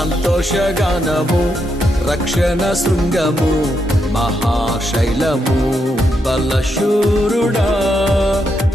సంతోషగానము రక్షణ శృంగము మహాశైలము. బలశూరుడా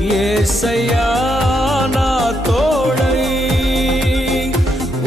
ఏసయ్యా నా తోడై.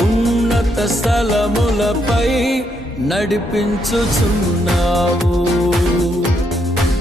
ఉన్నత స్థలములపై నడిపించుచున్నావు.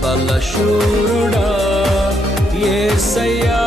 బలశూరుడా ఏసయ్యా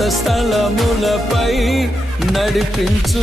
ఉన్నత స్థలములపై నడిపించుచున్నావు.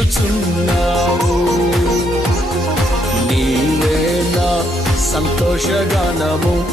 నీవే నా సంతోషగానము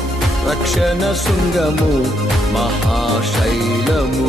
రక్షణ శృంగము మహాశైలము.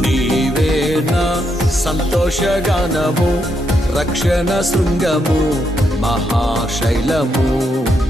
నీవే నా సంతోషగానము రక్షణ శృంగము మహాశైలము.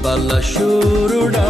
బలశూరుడా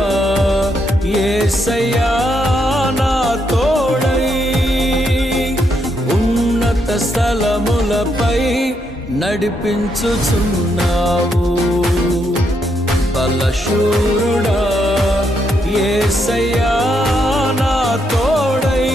ఏసయ్యా. ఉన్నత స్థలములపై నడిపించుచున్నావు. బలశూరుడా ఏసయ్యా నా తోడై.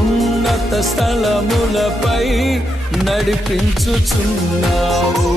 ఉన్నత స్థలములపై నడిపించుచున్నావు.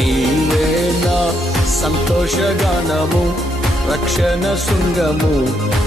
నీవే నా సంతోషగానము రక్షణ శృంగము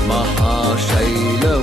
మహాశైలము.